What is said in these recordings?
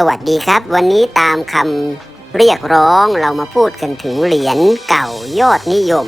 สวัสดีครับ วันนี้ตามคำเรียกร้องเรามาพูดกันถึงเหรียญเก่ายอดนิยม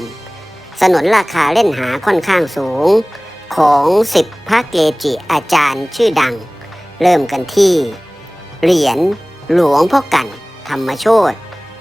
สนนราคาเล่นหาค่อนข้างสูง ของสิบพระเกจิอาจารย์ชื่อดัง เริ่มกันที่ เหรียญหลวงพ่อกัน ธรรมโชต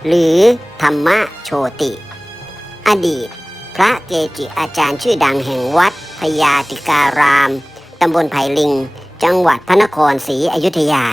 หรือธรรมโชติ อดีต พระเกจิอาจารย์ชื่อดังแห่งวัดพญาติการามตำบลไผ่ลิง จังหวัดพระนครศรีอยุธยา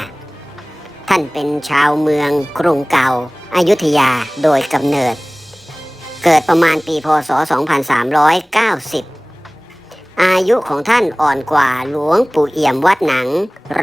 ท่านเป็นชาวเมืองกรุงเก่าอายุทยาโดยกำเนิด เกิดประมาณปีพศ 2390 อายุของท่านอ่อนกว่าหลวงปู่เอี่ยมวัดหนัง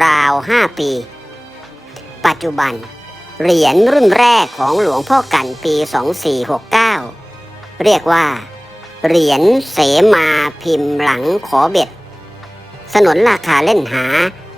ราว 5 ปี ปัจจุบัน เหรียญรุ่นแรกของหลวงพ่อกันปี 2469 เรียกว่า เหรียญเสมาพิมพ์หลังขอเบ็ด สนนราคาเล่นหา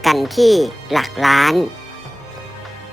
กันที่หลักล้าน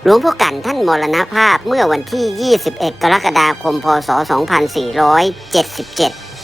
หลวงพ่อกันท่านมรณภาพเมื่อวันที่ 21 กรกฎาคม พศ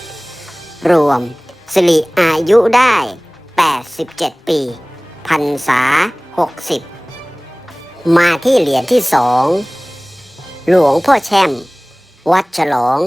2477 รวมสิริอายุได้ 87 ปีพรรษา 60 มาที่เหรียญที่สอง หลวงพ่อแช่ม วัดฉลอง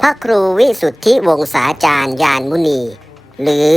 พระครูวิสุทธิวงศาจารย์ยานมุนี หรือ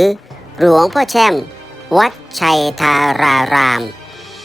หลวงพ่อแช่ม วัดชัยธาราราม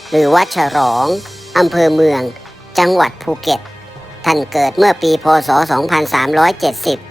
หรือวัดฉลอง อำเภอเมือง จังหวัดภูเก็ต ท่านเกิดเมื่อปีพศ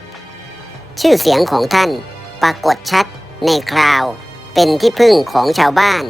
2370 ชื่อเสียงของท่านปรากฏชัดในคราว เป็นที่พึ่งของชาวบ้าน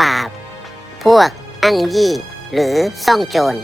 ป่าบ พวกอั้งยี่ หรือซ่องโจร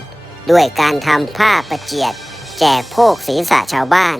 ด้วยการทำผ้าประเจียด แจกโภคศีรษะชาวบ้าน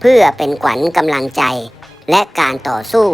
เพื่อเป็นขวัญกำลังใจ และการต่อสู้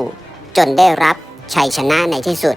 จนได้รับชัยชนะในที่สุด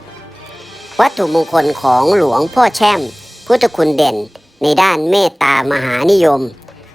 วัตถุมงคลของหลวงพ่อแช่ม พุทธคุณเด่น ในด้านเมตตามหานิยม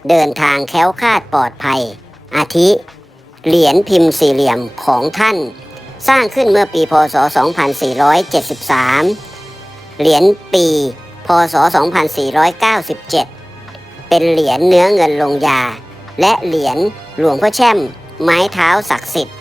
เดินทางแค้วคาดปลอดภัย อาทิ เหรียญพิมพ์สี่เหลี่ยมของท่าน สร้างขึ้นเมื่อปีพศ 2473 เหรียญปีพศ 2497 เป็นเหรียญเนื้อเงินลงยา และเหรียญหลวงพ่อแช่ม ไม้เท้าศักดิ์สิทธิ์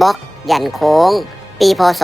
บล็อกยันโค้ง ปีพศ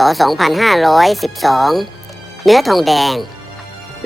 2512 เนื้อทองแดง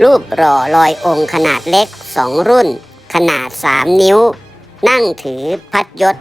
รูปหล่อลอยองค์ขนาดเล็ก 2 รุ่น ขนาด 3 นิ้ว นั่งถือพัดยศ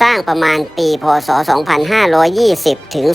สร้างประมาณปีพศ 2520 ถึง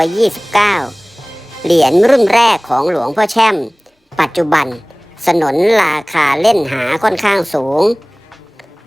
2529 เหรียญรุ่นแรกของหลวงพ่อแช่ม ปัจจุบันสนนราคาเล่นหาค่อนข้างสูง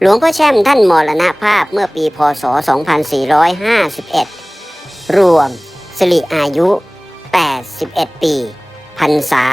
หลวงพ่อแช่มท่านมรณภาพเมื่อปีพศ 2451 รวม สิริอายุ 81 ปี พรรษา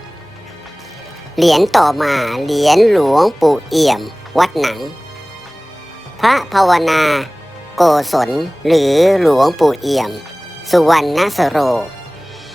61 เหรียญต่อมาเหรียญหลวงปู่เอี่ยม วัดหนัง พระภาวนา โกศลหรือหลวงปู่เอี่ยม สุวรรณสโร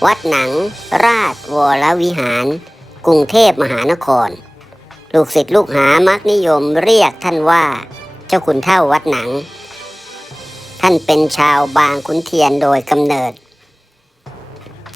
วัดหนัง ราชวรวิหาร กรุงเทพมหานคร ลูกศิษย์ลูกหามักนิยมเรียกท่านว่า เจ้าคุณเท่าวัดหนัง ท่านเป็นชาวบางขุนเทียนโดยกำเนิด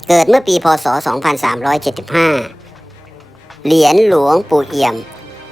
เกิดเมื่อปีพศ 2375 เหรียญหลวงปู่เอี่ยม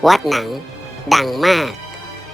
วัดหนัง ดังมาก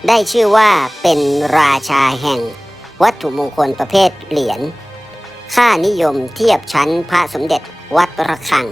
ได้ชื่อว่าเป็นราชาแห่งวัตถุมงคลประเภทเหรียญ ค่านิยมเทียบชั้นพระสมเด็จวัดระฆัง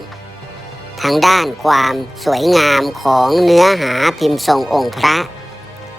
ทางด้านความสวยงามของเนื้อหาพิมพ์ทรงองค์พระ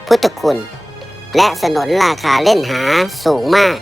พุทธคุณ และสนนราคาเล่นหาสูงมาก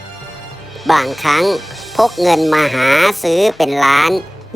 บางครั้งพกเงินมาหาซื้อเป็นล้าน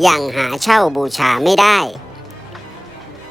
ยังหาเช่าบูชาไม่ได้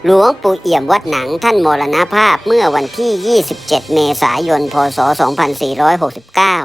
หลวงปู่เอี่ยมวัดหนังท่านมรณภาพเมื่อวันที่ 27 เมษายน พศ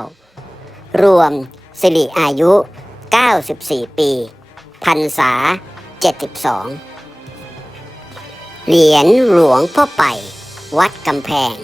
2469 รวมสิริอายุ 94 ปีพรรษา 72 เหรียญหลวงพ่อไป วัดกำแพง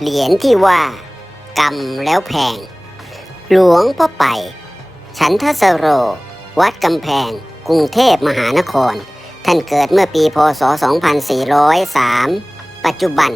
เหรียญที่ว่ากำแล้วแพง หลวงพ่อไป ฉันทสโร วัดกำแพง กรุงเทพมหานคร ท่านเกิดเมื่อปีพศ 2403 ปัจจุบัน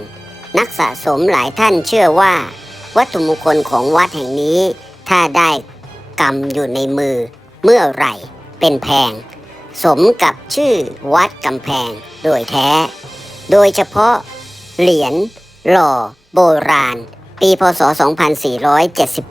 นักสะสมหลายท่านเชื่อว่า วัตถุมงคลของวัดแห่งนี้ ถ้าได้กำอยู่ในมือ เมื่อไหร่เป็นแพง สมกับชื่อวัดกำแพงโดยแท้ โดยเฉพาะเหรียญ หล่อ โบราณ ปีพศ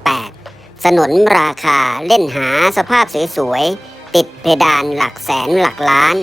2478 สนนราคาเล่นหาสภาพสวยๆ ติดเพดานหลักแสนหลักล้าน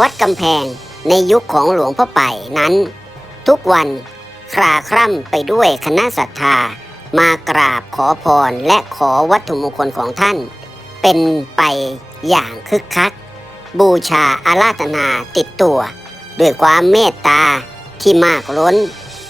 วัดกำแพงในยุคของหลวงพ่อไปนั้น ทุกวันคราคร่ำไปด้วยคณะศรัทธามากราบขอพรและขอวัตถุมงคลของท่าน เป็นไปอย่างคึกคัก บูชาอาราธนาติดตัว ด้วยความเมตตาที่มากล้น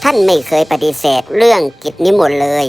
ท่านไม่เคยปฏิเสธเรื่องกิจนิมนต์เลย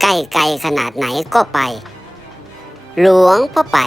ใกล้ไกลขนาดไหนก็ไป หลวงพ่อไป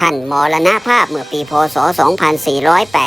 ท่านมรณภาพเมื่อปีพศ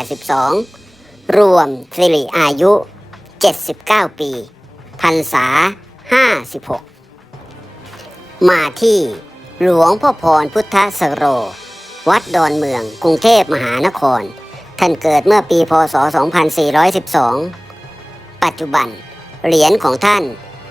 2482 รวมสิริอายุ 79 ปีพรรษา 56 มาที่หลวงพ่อพรพุทธสโร วัดดอนเมืองกรุงเทพมหานคร ท่านเกิดเมื่อปีพศ 2412 ปัจจุบัน เหรียญของท่าน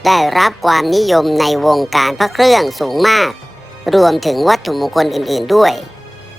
ได้รับความนิยมในวงการพระเครื่องสูงมาก รวมถึงวัตถุมงคลอื่น ๆด้วย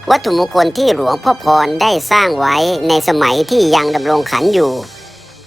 วัตถุมงคลที่หลวงพ่อพรได้สร้างไว้ในสมัยที่ยังดำรงขันอยู่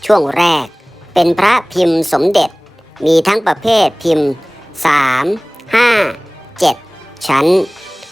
ช่วงแรกเป็นพระพิมพ์สมเด็จ มีทั้งประเภทพิมพ์ 3 5 7 ชั้น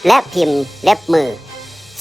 และพิมพ์เล็บมือ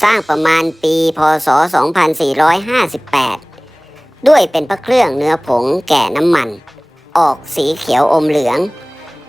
สร้างประมาณปีพศ 2458 ด้วยเป็นพระเครื่องเนื้อผงแก่น้ำมัน ออกสีเขียวอมเหลือง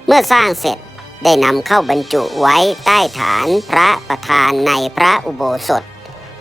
เมื่อสร้างเสร็จได้นำเข้าบรรจุไว้ใต้ฐานพระประธานในพระอุโบสถ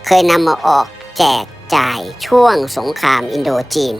เคยนำมาออกแจกจ่ายช่วงสงครามอินโดจีน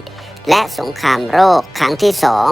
และสงครามโรคครั้งที่สอง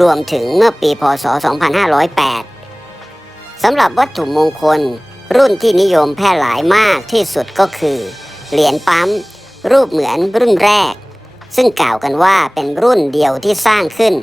รวมถึงเมื่อปีพศ 2508 สำหรับวัตถุมงคล รุ่นที่นิยมแพร่หลายมากที่สุดก็คือ เหรียญปั๊ม รูปเหมือนรุ่นแรก ซึ่งกล่าวกันว่าเป็นรุ่นเดียวที่สร้างขึ้น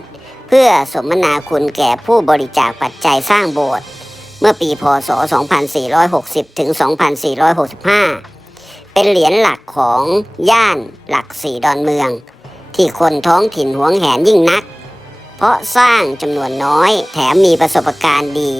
เพื่อสมนาคุณแก่ผู้บริจาคปัจจัยสร้างโบสถ์เมื่อปีพศ 2460 ถึง 2465 เป็นเหรียญหลักของย่านหลักสี่ดอนเมือง ที่คนท้องถิ่นหวงแหนยิ่งนัก เพราะสร้างจำนวนน้อยแถมมีประสบการณ์ดี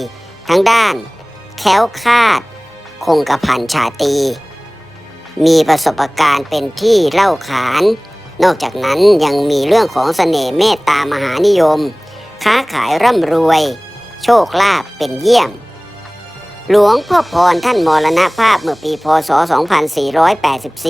ทั้งด้าน แค้วคาด คงกระพันชาตี มีประสบการณ์เป็นที่เล่าขาน นอกจากนั้นยังมีเรื่องของเสน่ห์เมตตามหานิยม ค้าขายร่ำรวย โชคลาภเป็นเยี่ยม หลวงพ่อพรท่านมรณภาพเมื่อปีพศ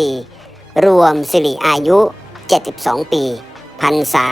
2484 รวมสิริอายุ 72 ปีพรรษา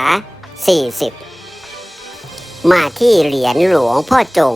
40 มาที่เหรียญหลวงพ่อจง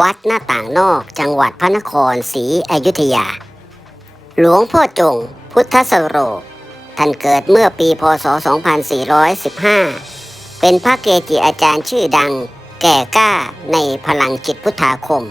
วัดหน้าต่างนอกจังหวัดพระนครศรีอยุธยา หลวงพ่อจง พุทธสโร ท่านเกิดเมื่อปีพศ 2415 เป็นพระเกจิอาจารย์ชื่อดังแก่กล้าในพลังจิตพุทธาคม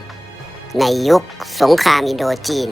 ในยุคสงครามอินโดจีน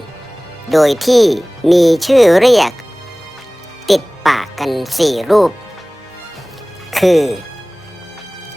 โดยที่มีชื่อเรียก ติดปากกันสี่รูป คือ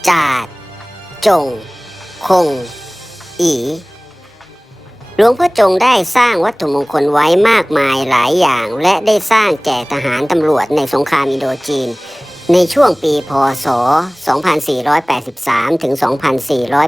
จาด จง คง อี หลวงพ่อจงได้สร้างวัตถุมงคลไว้มากมายหลายอย่าง และได้สร้างแจกทหารตำรวจในสงครามอินโดจีน ในช่วงปีพศ 2483 ถึง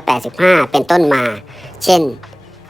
2485 เป็นต้นมา เช่น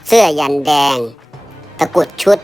เสื้อยันแดง ตะกุดชุด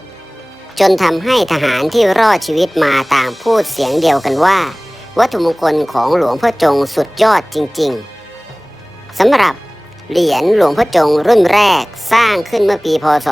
จนทำให้ทหารที่รอดชีวิตมาต่างพูดเสียงเดียวกันว่า วัตถุมงคลของหลวงพ่อจงสุดยอดจริง ๆสำหรับ เหรียญหลวงพ่อจงรุ่นแรกสร้างขึ้นเมื่อปีพศ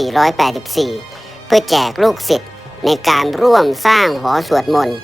2484 เพื่อแจกลูกศิษย์ในการร่วมสร้างหอสวดมนต์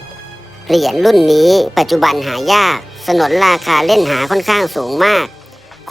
เหรียญรุ่นนี้ปัจจุบันหายาก สนนราคาเล่นหาค่อนข้างสูงมาก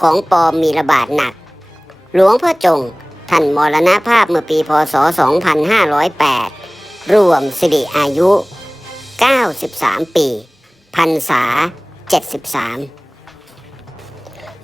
ของปลอมมีระบาดหนัก หลวงพ่อจงท่านมรณภาพเมื่อปีพศ 2508 รวมสิริอายุ 93 ปีพรรษา 73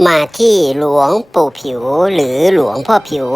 มาที่หลวงปู่ผิวหรือหลวงพ่อผิว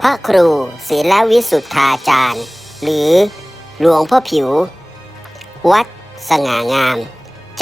พระครูศิลวิสุทธาจารย์ หรือหลวงพ่อผิว วัดสง่างาม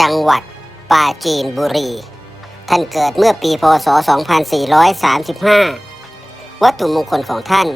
จังหวัดปราจีนบุรี ท่านเกิดเมื่อปีพศ 2435 วัตถุมงคลของท่าน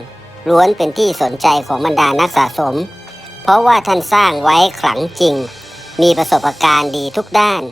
ล้วนเป็นที่สนใจของบรรดานักสะสม เพราะว่าท่านสร้างไว้ขลังจริง มีประสบการณ์ดีทุกด้าน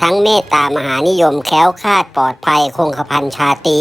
ทั้งเมตตามหานิยมแคล้วคลาดปลอดภัยคงกระพันชาตี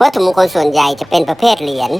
วัตถุมงคลส่วนใหญ่จะเป็นประเภทเหรียญ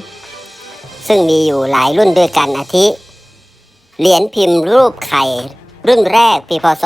ซึ่งมีอยู่หลายรุ่นด้วยกันอาทิ เหรียญพิมพ์รูปไข่ รุ่นแรกปีพศ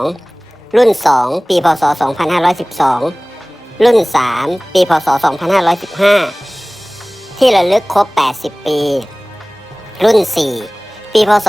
2502 รุ่น 2 ปีพศ 2512 รุ่น 3 ปีพศ 2515 ที่ระลึกครบ 80 ปี รุ่น 4 ปีพศ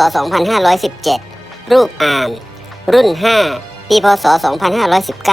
2517 รูปอาม รุ่น 5 ปีพศ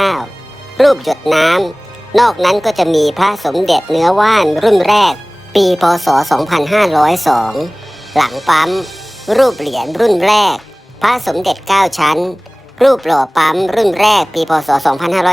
2519 รูปหยดน้ำ นอกนั้นก็จะมีพระสมเด็จเนื้อว่านรุ่นแรก ปีพศ 2502 หลังปั๊ม รูปเหรียญรุ่นแรก พระสมเด็จ 9 ชั้น รูปหล่อปั๊มรุ่นแรก ปีพศ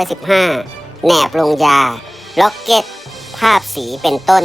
2515 แหนบลงยา ล็อกเก็ต ภาพสีเป็นต้น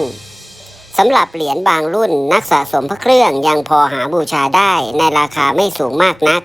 สำหรับเหรียญบางรุ่นนักสะสมพระเครื่องยังพอหาบูชาได้ในราคาไม่สูงมากนัก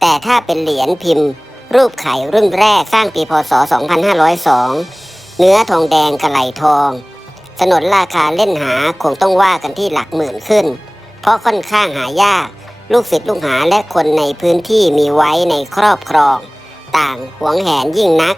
แต่ถ้าเป็นเหรียญพิมพ์ รูปไข่รุ่นแรกสร้างปีพศ 2502 เนื้อทองแดงกระไหลทองสนนราคาเล่นหาคงต้องว่ากันที่หลักหมื่นขึ้น เพราะค่อนข้างหายาก ลูกศิษย์ลูกหาและคนในพื้นที่มีไว้ในครอบครอง ต่างหวงแหนยิ่งนัก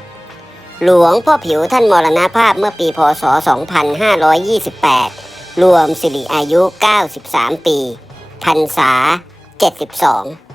หลวงพ่อผิวท่านมรณภาพเมื่อปีพศ 2528 รวมสิริอายุ 93 ปีพรรษา 72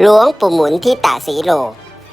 หลวงปู่หมุนทิตาสีโล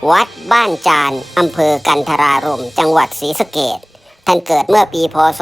วัดบ้านจานอำเภอกันทรารมจังหวัดศรีสะเกดท่านเกิดเมื่อปีพศ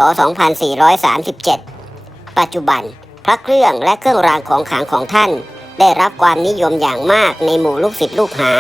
2437 ปัจจุบันพระเครื่องและเครื่องรางของขลังของท่าน ได้รับความนิยมอย่างมากในหมู่ลูกศิษย์ลูกหา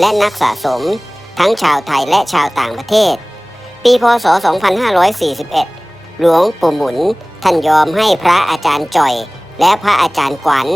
และนักสะสม ทั้งชาวไทยและชาวต่างประเทศ ปีพศ 2541 หลวงปู่หมุนท่านยอมให้พระอาจารย์จ่อย และพระอาจารย์กวัน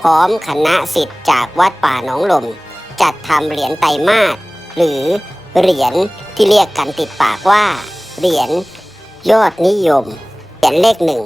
พร้อมคณะสิทธิ์จากวัดป่าหนองลม จัดทำเหรียญไตรมาสหรือเหรียญที่เรียกกันติดปากว่า เหรียญยอดนิยม เหรียญเลขหนึ่ง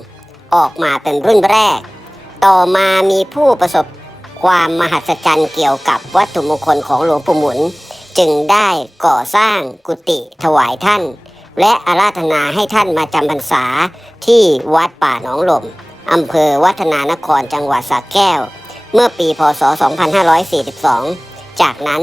ออกมาเป็นรุ่นแรก ต่อมามีผู้ประสบความมหัศจรรย์เกี่ยวกับวัตถุมงคลของหลวงปู่หมุน จึงได้ก่อสร้างกุฏิถวายท่าน และอาราธนาให้ท่านมาจำพรรษาที่วัดป่าหนองลมอำเภอวัฒนานครจังหวัดสระแก้ว เมื่อปีพศ 2542 จากนั้น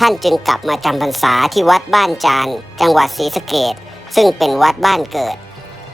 ท่านจึงกลับมาจำพรรษาที่วัดบ้านจาน จังหวัดศรีสะเกดซึ่งเป็นวัดบ้านเกิด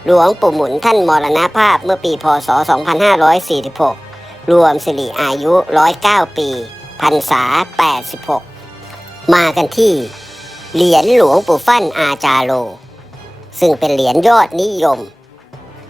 หลวงปู่หมุนท่านมรณภาพเมื่อปีพศ 2546 รวมสิริอายุ 109 ปีพรรษา 86 มากันที่ เหรียญหลวงปู่ฟั่นอาจาโล ซึ่งเป็นเหรียญยอดนิยม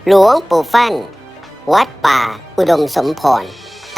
หลวงปู่ฟั่น วัดป่าอุดมสมพร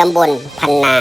ตำบลพันนา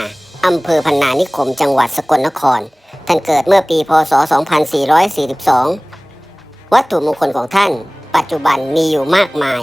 อำเภอพันนานิคม จังหวัดสกลนคร ท่านเกิดเมื่อปีพศ 2442 วัตถุมงคลของท่าน ปัจจุบันมีอยู่มากมาย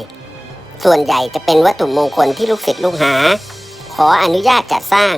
ส่วนใหญ่จะเป็นวัตถุมงคลที่ลูกศิษย์ลูกหา ขออนุญาตจัดสร้าง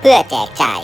เพื่อแจกจ่าย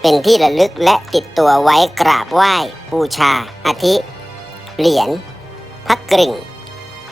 เป็นที่ระลึกและติดตัวไว้กราบไหว้บูชา อาทิ เหรียญพระกริ่ง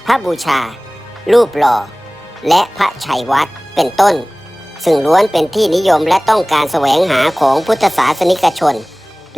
พระบูชา รูปหล่อ และพระชัยวัดเป็นต้น ซึ่งล้วนเป็นที่นิยมและต้องการแสวงหาของพุทธศาสนิกชน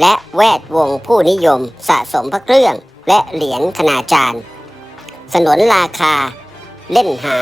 และแวดวงผู้นิยมสะสมพระเครื่องและเหรียญคณาจารย์ สนนราคา เล่นหา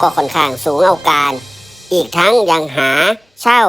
ก็ค่อนข้างสูงเอาการ อีกทั้งยังหาเช่า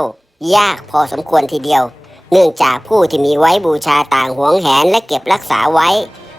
ยากพอสมควรทีเดียว เนื่องจากผู้ที่มีไว้บูชาต่างหวงแหนและเก็บรักษาไว้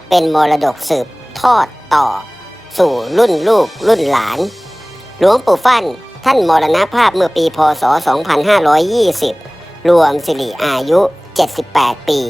เป็นมรดกสืบทอดต่อ สู่รุ่นลูกรุ่นหลาน หลวงปู่ฟั่น ท่านมรณภาพเมื่อปีพศ 2520 รวมสิริอายุ 78 ปี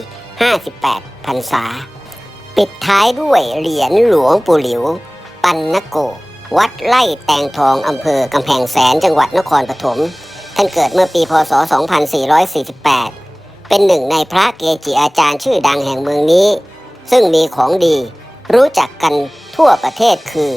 58 พรรษา ปิดท้ายด้วยเหรียญหลวงปู่หลิว ปันนโก วัดไร่แตงทองอำเภอกำแพงแสนจังหวัดนครปฐม ท่านเกิดเมื่อปีพศ 2448 เป็นหนึ่งในพระเกจิอาจารย์ชื่อดังแห่งเมืองนี้ ซึ่งมีของดี รู้จักกันทั่วประเทศคือ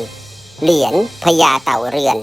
เหรียญพญาเต่าเรือน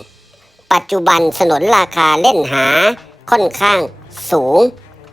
ปัจจุบันสนนราคาเล่นหาค่อนข้างสูง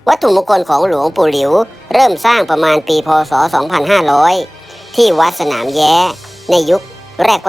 วัตถุมงคลของหลวงปู่หลิว เริ่มสร้างประมาณปีพศ 2500 ที่วัดสนามแย้ ในยุค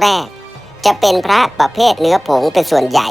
แรก ๆ จะเป็นพระประเภทเนื้อผงเป็นส่วนใหญ่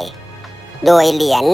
โดยเหรียญ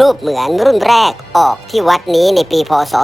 รูปเหมือนรุ่นแรกออกที่วัดนี้ในปีพศ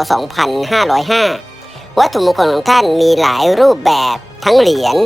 2505 วัตถุมงคลของท่านมีหลายรูปแบบทั้งเหรียญ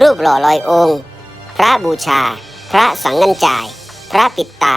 รูปหล่อลอยองค์ พระบูชา พระสังงันจ่าย พระปิดตา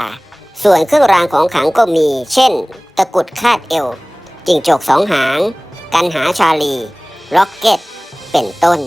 ส่วนเครื่องรางของขลังก็มี เช่น ตะกุดคาดเอวจิงจกสองหาง กันหาชาลีล็อกเก็ต เป็นต้น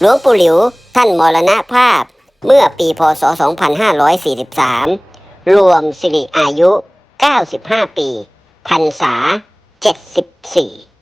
หลวงปู่หลิวท่านมรณภาพเมื่อปีพศ 2543 รวมสิริอายุ 95 ปีพรรษา 74